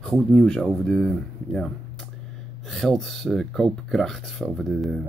Goed nieuws over de ja, geldkoopkracht, over de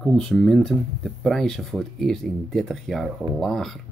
consumenten. De prijzen voor het eerst in 30 jaar lager.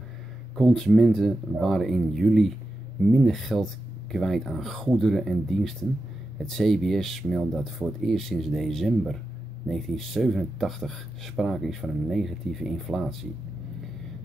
Consumenten waren in juli minder geld kwijt aan goederen en diensten. Het CBS meldt dat voor het eerst sinds december 1987 sprake is van een negatieve inflatie.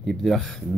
Die bedrag 0,3%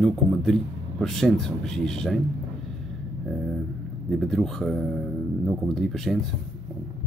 om precies te zijn. Dit bedroeg uh, 0,3%,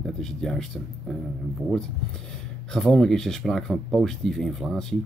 dat is het juiste uh, woord. Gewoonlijk is er sprake van positieve inflatie.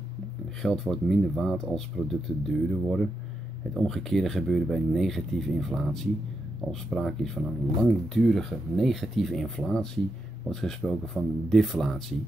Geld wordt minder waard als producten duurder worden. Het omgekeerde gebeurde bij negatieve inflatie. Als sprake is van een langdurige negatieve inflatie, wordt gesproken van deflatie.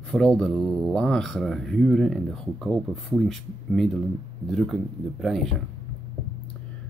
Vooral de lagere huren en de goedkope voedingsmiddelen drukken de prijzen.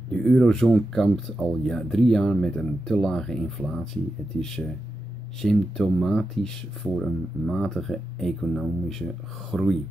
De eurozone kampt al ja, drie jaar met een te lage inflatie. Het is uh, symptomatisch voor een matige economische groei.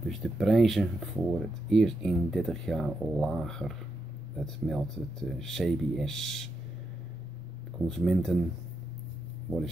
Dus de prijzen voor het eerst in 30 jaar lager. Dat meldt het uh, CBS. Consumenten worden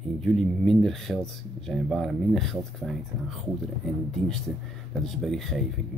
in juli minder geld, zijn waren minder geld kwijt aan goederen en diensten. Dat is berichtgeving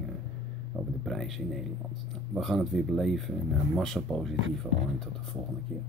over de prijzen in Nederland. Nou, we gaan het weer beleven en uh, massa positieve en tot de volgende keer.